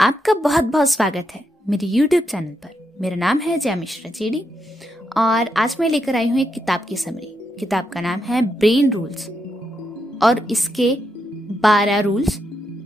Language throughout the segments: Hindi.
आपका बहुत बहुत स्वागत है मेरे YouTube चैनल पर। मेरा नाम है जया मिश्रा चेड़ी और आज मैं लेकर आई हूँ एक किताब की समरी। किताब का नाम है ब्रेन रूल्स और इसके बारह रूल्स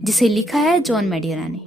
जिसे लिखा है जॉन मेडियरा ने।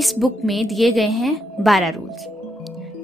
इस बुक में दिए गए हैं बारह रूल्स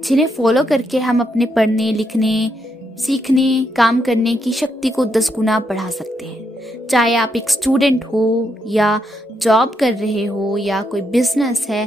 जिन्हें फॉलो करके हम अपने पढ़ने, लिखने, सीखने, काम करने की शक्ति को दस गुना बढ़ा सकते हैं। चाहे आप एक स्टूडेंट हो या जॉब कर रहे हो या कोई बिज़नेस है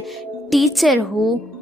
टीचर हो,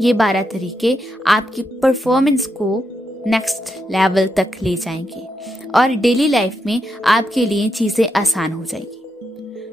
ये बारह तरीके आपकी परफॉर्मेंस को नेक्स्ट लेवल तक ले जाएँगे और डेली लाइफ में आपके लिए चीज़ें आसान हो जाएँगी।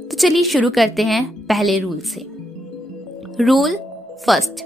तो चलिए शुरू करते हैं पहले रूल से। रूल फ़र्स्ट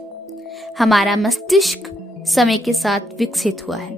हमारा मस्तिष्क समय के साथ विकसित हुआ है।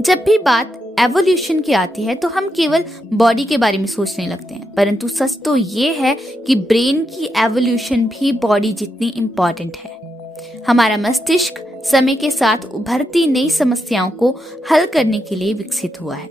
जब भी बात एवोल्यूशन की आती है तो हम केवल बॉडी के बारे में सोचने लगते हैं। परंतु सच तो ये है कि ब्रेन की एवोल्यूशन भी बॉडी जितनी इम्पोर्टेंट है। हमारा मस्तिष्क समय के साथ उभरती नई समस्याओं को हल करने के लिए विकसित हुआ है।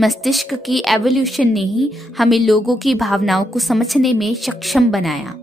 मस्तिष्क की एवोल्यूशन ने ही हमें लोगों की भावनाओं को समझने में सक्षम बनाया।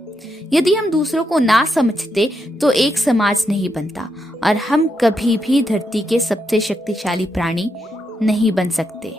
यदि हम दूसरों को ना समझते तो एक समाज नहीं बनता, और हम कभी भी धरती के सबसे शक्तिशाली प्राणी नहीं बन सकते।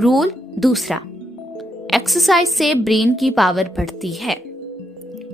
रूल दूसरा एक्सरसाइज से ब्रेन की पावर बढ़ती है।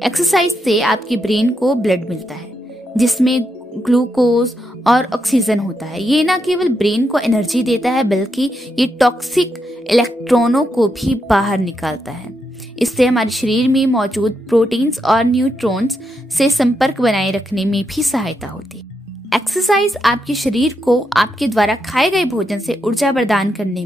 एक्सरसाइज से आपके ब्रेन को ब्लड मिलता है, जिसमें ग्लूकोज और ऑक्सीजन होता है। ये ना केवल ब्रेन को एनर्जी देता है, बल्कि ये टॉक्सिक इलेक्ट्रॉनों को भी बाहर निकालता है। इससे हमारे शरीर में मौजूद प्रोटीन्स और न्यूट्रॉन्स से संपर्क बनाए रखने में भी सहायता होती है। एक्सरसाइज आपके शरीर को आपके द्वारा खाए गए भोजन से ऊर्जा प्रदान करने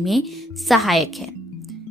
में सहायक है।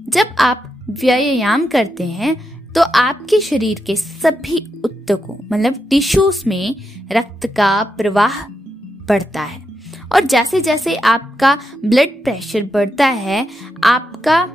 जब आप व्यायाम करते हैं तो आपके शरीर के सभी उत्तकों मतलब टिश्यूज में रक्त का प्रवाह बढ़ता है। और जैसे जैसे आपका ब्लड प्रेशर बढ़ता है, आपका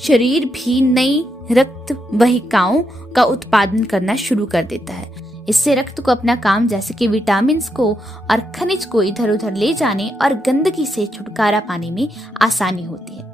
शरीर भी नई रक्त वहिकाओं का उत्पादन करना शुरू कर देता है। इससे रक्त को अपना काम जैसे कि विटामिन को और खनिज को इधर उधर ले जाने और गंदगी से छुटकारा पाने में आसानी होती है।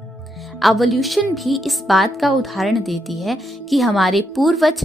अवोल्यूशन भी इस बात का उदाहरण देती है कि हमारे पूर्वज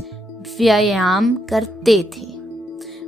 व्यायाम करते थे।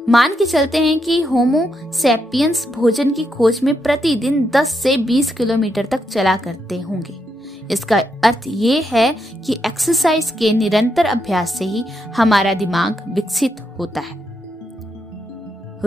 मान के चलते हैं कि होमो सेपियंस भोजन की खोज में प्रतिदिन 10 से 20 किलोमीटर तक चला करते होंगे। इसका अर्थ ये है कि एक्सरसाइज के निरंतर अभ्यास से ही हमारा दिमाग विकसित होता है।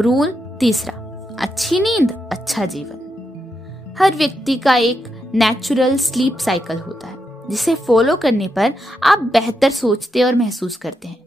रूल तीसरा, अच्छी नींद अच्छा जीवन। हर व्यक्ति का एक नेचुरल स्लीप साइकिल होता है, जिसे फॉलो करने पर आप बेहतर सोचते और महसूस करते हैं।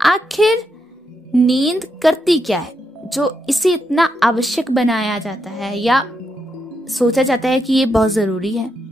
आखिर नींद करती क्या है? जो इसे इतना आवश्यक बनाया जाता है या सोचा जाता है कि ये बहुत ज़रूरी है।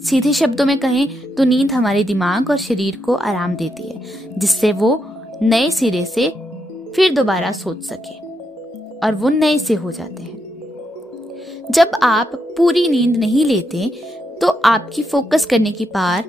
सीधे शब्दों में कहें तो नींद हमारे दिमाग और शरीर को आराम देती है, जिससे वो नए सिरे से फिर दोबारा सोच सके और वो नए से हो जाते हैं। जब आप पूरी नींद नहीं लेते तो आपकी फोकस करने की पार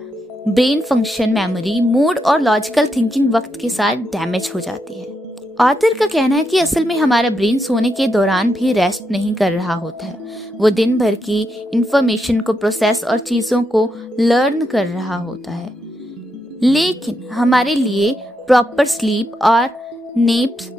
ब्रेन फ़ंक्शन, मेमोरी, मूड और लॉजिकल थिंकिंग वक्त के साथ डैमेज हो जाती है। ऑथर का कहना है कि असल में हमारा ब्रेन सोने के दौरान भी रेस्ट नहीं कर रहा होता है। वो दिन भर की इंफॉर्मेशन को प्रोसेस और चीज़ों को लर्न कर रहा होता है। लेकिन हमारे लिए प्रॉपर स्लीप और नेप्स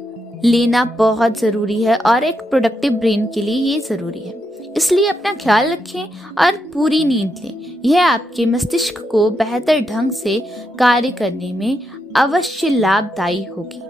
लेना बहुत ज़रूरी है और एक प्रोडक्टिव ब्रेन के लिए ये ज़रूरी है। इसलिए अपना ख्याल रखें और पूरी नींद लें। यह आपके मस्तिष्क को बेहतर ढंग से कार्य करने में अवश्य लाभदायी होगी।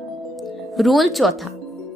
रोल चौथा,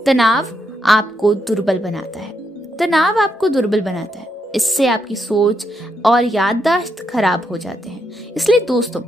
तनाव आपको दुर्बल बनाता है। तनाव आपको दुर्बल बनाता है। इससे आपकी सोच और याददाश्त खराब हो जाते हैं। इसलिए दोस्तों,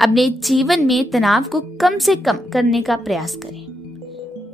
अपने जीवन में तनाव को कम से कम करने का प्रयास करें।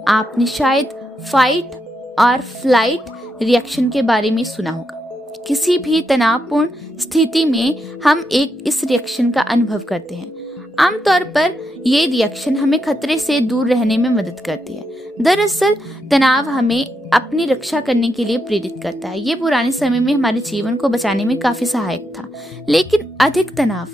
आपने शायद फाइट और फ़्लाइट रिएक्शन के बारे में सुना होगा। किसी भी तनावपूर्ण स्थिति में हम एक इस रिएक्शन का अनुभव करते हैं। आमतौर पर ये रिएक्शन हमें खतरे से दूर रहने में मदद करती है। दरअसल, तनाव हमें अपनी रक्षा करने के लिए प्रेरित करता है। ये पुराने समय में हमारे जीवन को बचाने में काफ़ी सहायक था। लेकिन अधिक तनाव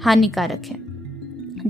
हानिकारक है।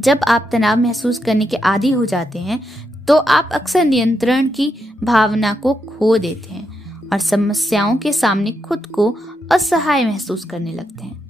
जब आप तनाव महसूस करने के आदि हो जाते हैं तो आप अक्सर नियंत्रण की भावना को खो देते हैं और समस्याओं के सामने खुद को असहाय महसूस करने लगते हैं।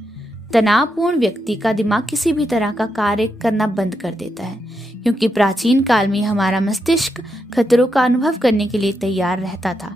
तनावपूर्ण व्यक्ति का दिमाग किसी भी तरह का कार्य करना बंद कर देता है, क्योंकि प्राचीन काल में हमारा मस्तिष्क खतरों का अनुभव करने के लिए तैयार रहता था।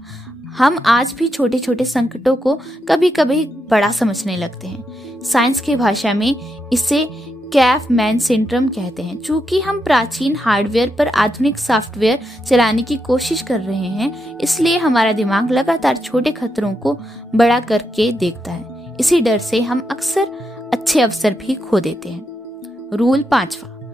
हम आज भी छोटे छोटे संकटों को कभी कभी बड़ा समझने लगते हैं। साइंस की भाषा में इसे कैफ मैन सिंड्रोम कहते हैं। चूँकि हम प्राचीन हार्डवेयर पर आधुनिक सॉफ्टवेयर चलाने की कोशिश कर रहे हैं, इसलिए हमारा दिमाग लगातार छोटे खतरों को बड़ा करके देखता है। इसी डर से हम अक्सर अच्छे अवसर भी खो देते हैं। रूल पांचवा,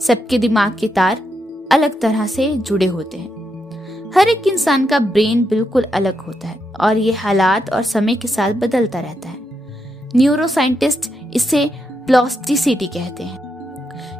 सबके दिमाग के तार अलग तरह से जुड़े होते हैं। हर एक इंसान का ब्रेन बिल्कुल अलग होता है और ये हालात और समय के साथ बदलता रहता है। न्यूरो साइंटिस्ट इसे प्लास्टिसिटी कहते हैं,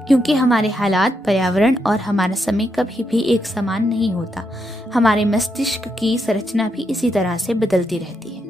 क्योंकि हमारे हालात, पर्यावरण और हमारा समय कभी भी एक समान नहीं होता। हमारे मस्तिष्क की संरचना भी इसी तरह से बदलती रहती है।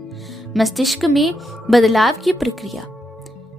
मस्तिष्क में बदलाव की प्रक्रिया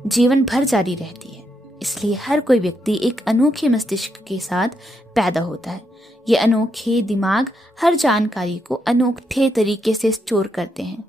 जीवन भर जारी रहती है। इसलिए हर कोई व्यक्ति एक अनोखे मस्तिष्क के साथ पैदा होता है। ये अनोखे दिमाग हर जानकारी को अनोखे तरीके से स्टोर करते हैं।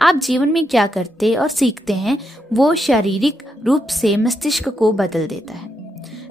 आप जीवन में क्या करते और सीखते हैं, वो शारीरिक रूप से मस्तिष्क को बदल देता है।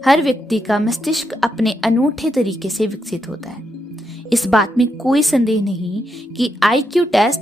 हर व्यक्ति का मस्तिष्क अपने अनूठे तरीके से विकसित होता है। इस बात में कोई संदेह नहीं कि आईक्यू टेस्ट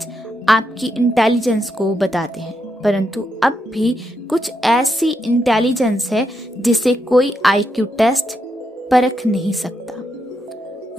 आपकी इंटेलिजेंस को बताते हैं। परंतु अब भी कुछ ऐसी इंटेलिजेंस है जिसे कोई आईक्यू टेस्ट परख नहीं सकता।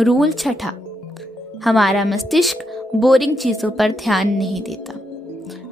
रूल छठा, हमारा मस्तिष्क बोरिंग चीज़ों पर ध्यान नहीं देता।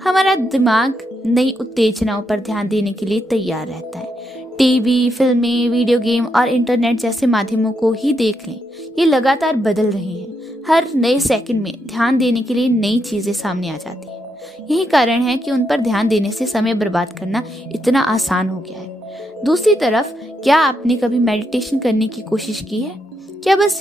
हमारा दिमाग नई उत्तेजनाओं पर ध्यान देने के लिए तैयार रहता है। टीवी फ़िल्में वीडियो गेम और इंटरनेट जैसे माध्यमों को ही देख लें। ये लगातार बदल रहे हैं। हर नए सेकंड में ध्यान देने के लिए नई चीज़ें सामने आ जाती हैं। यही कारण है कि उन पर ध्यान देने से समय बर्बाद करना इतना आसान हो गया है। दूसरी तरफ़, क्या आपने कभी मेडिटेशन करने की कोशिश की है? क्या बस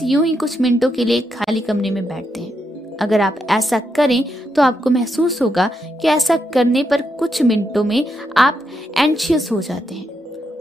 यूँ ही कुछ मिनटों के लिए खाली कमरे में बैठते हैं? अगर आप ऐसा करें तो आपको महसूस होगा कि ऐसा करने पर कुछ मिनटों में आप एंशियस हो जाते हैं।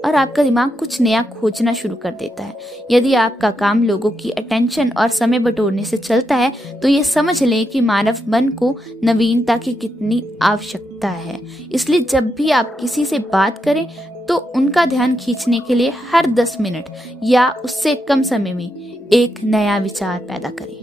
और आपका दिमाग कुछ नया खोजना शुरू कर देता है। यदि आपका काम लोगों की अटेंशन और समय बटोरने से चलता है तो ये समझ लें कि मानव मन को नवीनता की कितनी आवश्यकता है। इसलिए जब भी आप किसी से बात करें तो उनका ध्यान खींचने के लिए हर दस मिनट या उससे कम समय में एक नया विचार पैदा करें।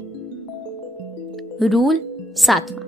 रूल सातवां।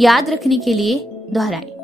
याद रखने के लिए दोहराएँ।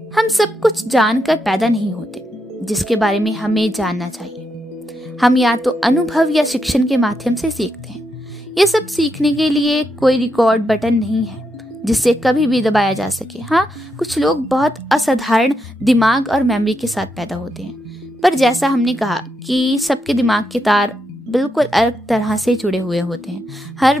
हम सब कुछ जानकर पैदा नहीं होते, जिसके बारे में हमें जानना चाहिए। हम या तो अनुभव या शिक्षण के माध्यम से सीखते हैं। ये सब सीखने के लिए कोई रिकॉर्ड बटन नहीं है, जिससे कभी भी दबाया जा सके। हाँ कुछ लोग बहुत असाधारण दिमाग और मेमोरी के साथ पैदा होते हैं। पर जैसा हमने कहा कि सबके दिमाग के तार बिल्कुल अलग तरह से जुड़े हुए होते हैं। हर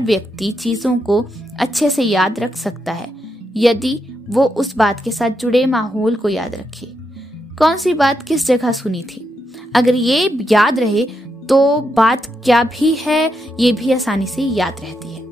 व्यक्ति चीज़ों को अच्छे से याद रख सकता है। यदि वो उस बात के साथ जुड़े, माहौल को याद रखे। कौन सी बात किस जगह सुनी थी? अगर ये याद रहे तो बात क्या भी है, ये भी आसानी से याद रहती है।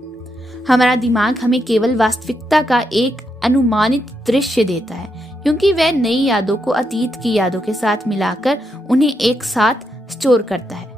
हमारा दिमाग हमें केवल वास्तविकता का एक अनुमानित दृश्य देता है, क्योंकि वह नई यादों को अतीत की यादों के साथ मिलाकर उन्हें एक साथ स्टोर करता है।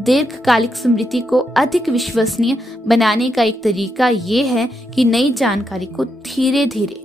दीर्घकालिक स्मृति को अधिक विश्वसनीय बनाने का एक तरीका ये है कि नई जानकारी को धीरे धीरे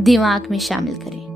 दिमाग में शामिल करें।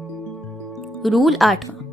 रूल आठवां,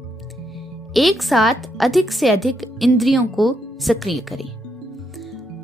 एक साथ अधिक से अधिक इंद्रियों को सक्रिय करें।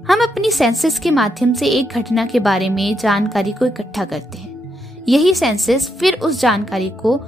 हम अपनी सेंसेस के माध्यम से एक घटना के बारे में जानकारी को इकट्ठा करते हैं। यही सेंसेस फिर उस जानकारी को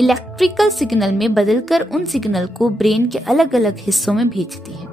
इलेक्ट्रिकल सिग्नल में बदलकर उन सिग्नल को ब्रेन के अलग अलग हिस्सों में भेजती है।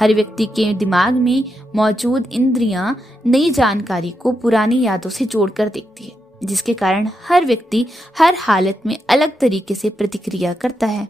हर व्यक्ति के दिमाग में मौजूद इंद्रियाँ नई जानकारी को पुरानी यादों से जोड़कर देखती है। जिसके कारण हर व्यक्ति हर हालत में अलग तरीके से प्रतिक्रिया करता है।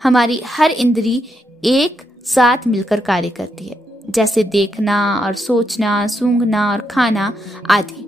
हमारी हर इंद्री एक साथ मिलकर कार्य करती है, जैसे देखना और सोचना, सूंघना और खाना आदि।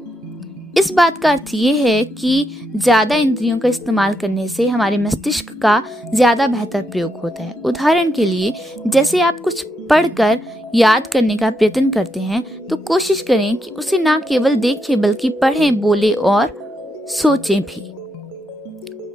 इस बात का अर्थ ये है कि ज़्यादा इंद्रियों का इस्तेमाल करने से हमारे मस्तिष्क का ज़्यादा बेहतर प्रयोग होता है। उदाहरण के लिए, जैसे आप कुछ पढ़कर याद करने का प्रयत्न करते हैं तो कोशिश करें कि उसे ना केवल देखें, बल्कि पढ़ें, बोले और सोचें भी।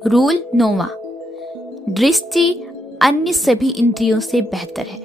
रूल नोवा, दृष्टि अन्य सभी इंद्रियों से बेहतर है।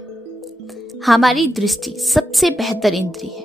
हमारी दृष्टि सबसे बेहतर इंद्री है।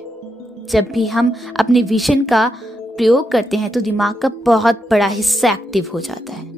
जब भी हम अपने विजन का प्रयोग करते हैं तो दिमाग का बहुत बड़ा हिस्सा एक्टिव हो जाता है।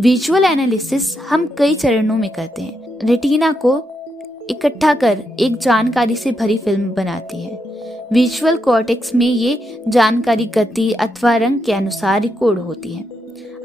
विजुअल एनालिसिस हम कई चरणों में करते हैं। रेटिना को इकट्ठा कर एक जानकारी से भरी फ़िल्म बनाती है। विजुअल कॉर्टेक्स में ये जानकारी गति अथवा रंग के अनुसार रिकॉर्ड होती है।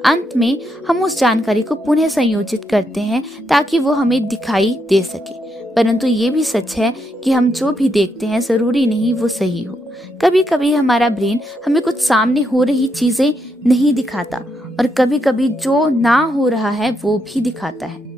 अंत में हम उस जानकारी को पुनः संयोजित करते हैं ताकि वो हमें दिखाई दे सके। परंतु ये भी सच है कि हम जो भी देखते हैं, ज़रूरी नहीं वो सही हो। कभी कभी हमारा ब्रेन हमें कुछ सामने हो रही चीज़ें नहीं दिखाता और कभी कभी जो ना हो रहा है वो भी दिखाता है।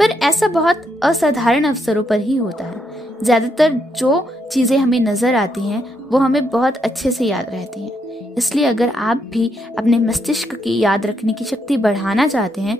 पर ऐसा बहुत असाधारण अवसरों पर ही होता है। ज़्यादातर जो चीज़ें हमें नज़र आती हैं, वो हमें बहुत अच्छे से याद रहती हैं। इसलिए अगर आप भी अपने मस्तिष्क की याद रखने की शक्ति बढ़ाना चाहते हैं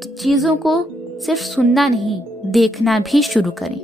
तो चीज़ों को सिर्फ़ सुनना नहीं, देखना भी शुरू करें।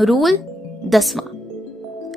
रूल दसवां,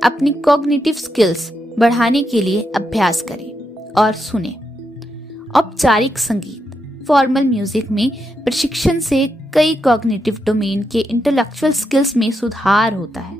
अपनी कॉग्निटिव स्किल्स बढ़ाने के लिए अभ्यास करें और सुने। औपचारिक संगीत फॉर्मल म्यूज़िक में प्रशिक्षण से कई कॉग्निटिव डोमेन के इंटेलेक्चुअल स्किल्स में सुधार होता है।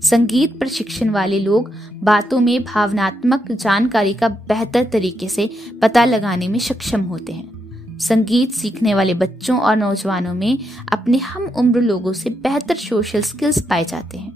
संगीत प्रशिक्षण वाले लोग बातों में भावनात्मक जानकारी का बेहतर तरीके से पता लगाने में सक्षम होते हैं। संगीत सीखने वाले बच्चों और नौजवानों में अपने हम उम्र लोगों से बेहतर सोशल स्किल्स पाए जाते हैं।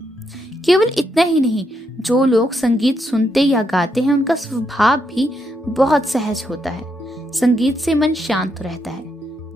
केवल इतना ही नहीं, जो लोग संगीत सुनते या गाते हैं, उनका स्वभाव भी बहुत सहज होता है। संगीत से मन शांत रहता है।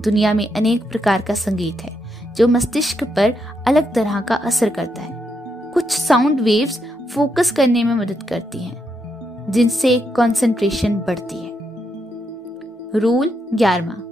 दुनिया में अनेक प्रकार का संगीत है, जो मस्तिष्क पर अलग तरह का असर करता है। कुछ साउंड वेव्स फोकस करने में मदद करती हैं, जिनसे कंसंट्रेशन बढ़ती है। रूल ग्यारहवा,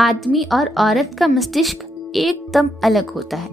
आदमी और औरत का मस्तिष्क एकदम अलग होता है।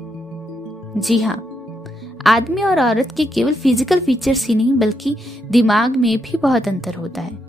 जी हाँ आदमी और औरत के केवल फ़िज़िकल फीचर्स ही नहीं, बल्कि दिमाग में भी बहुत अंतर होता है।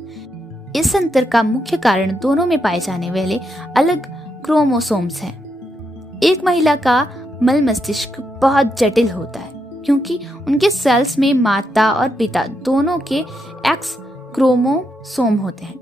इस अंतर का मुख्य कारण दोनों में पाए जाने वाले अलग क्रोमोसोम्स हैं। एक महिला का मल मस्तिष्क बहुत जटिल होता है, क्योंकि उनके सेल्स में माता और पिता दोनों के एक्स क्रोमोसोम होते हैं।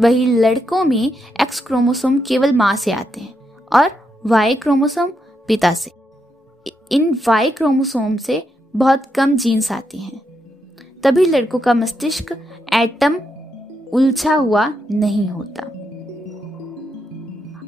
वही लड़कों में एक्स क्रोमोसोम केवल माँ से आते हैं और वाई क्रोमोसोम पिता से। इन वाई क्रोमोसोम से बहुत कम जीन्स आती हैं। तभी लड़कों का मस्तिष्क एटम उलझा हुआ नहीं होता।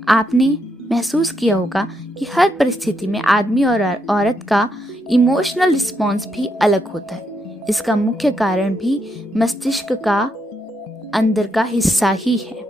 आपने महसूस किया होगा कि हर परिस्थिति में आदमी और औरत का इमोशनल रिस्पॉन्स भी अलग होता है। इसका मुख्य कारण भी मस्तिष्क का अंदर का हिस्सा ही है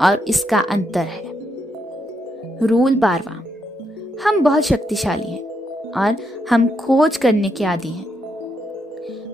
और इसका अंतर है। रूल बारवा, हम बहुत शक्तिशाली हैं और हम खोज करने के आदि हैं।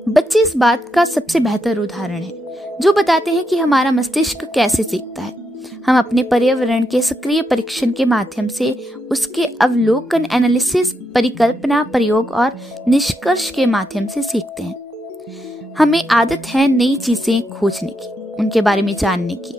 बच्चे इस बात का सबसे बेहतर उदाहरण है। जो बताते हैं कि हमारा मस्तिष्क कैसे सीखता है। हम अपने पर्यावरण के सक्रिय परीक्षण के माध्यम से उसके अवलोकन एनालिसिस परिकल्पना, प्रयोग और निष्कर्ष के माध्यम से सीखते हैं। हमें आदत है नई चीज़ें खोजने की, उनके बारे में जानने की।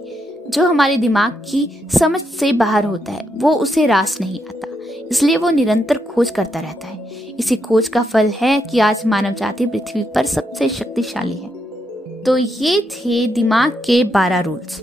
जो हमारे दिमाग की समझ से बाहर होता है, वो उसे रास नहीं आता, इसलिए वो निरंतर खोज करता रहता है। इसी खोज का फल है कि आज मानव जाति पृथ्वी पर सबसे शक्तिशाली है। तो ये थे दिमाग के बारह रूल्स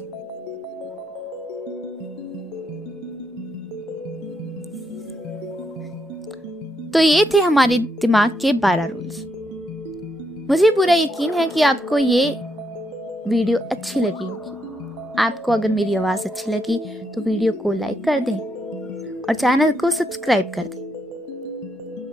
तो ये थे हमारे दिमाग के बारह रूल्स मुझे पूरा यकीन है कि आपको ये वीडियो अच्छी लगी होगी. आपको अगर मेरी आवाज़ अच्छी लगी तो वीडियो को लाइक कर दें और चैनल को सब्सक्राइब कर दें.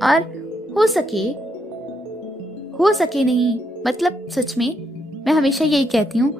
और हो सके हो सके नहीं मतलब सच में मैं हमेशा यही कहती हूँ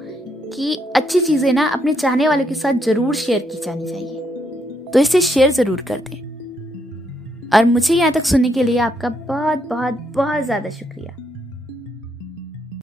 कि अच्छी चीज़ें ना अपने चाहने वालों के साथ ज़रूर शेयर की जानी चाहिए। तो इसे शेयर ज़रूर कर दें। और मुझे यहाँ तक सुनने के लिए आपका बहुत बहुत बहुत ज़्यादा शुक्रिया।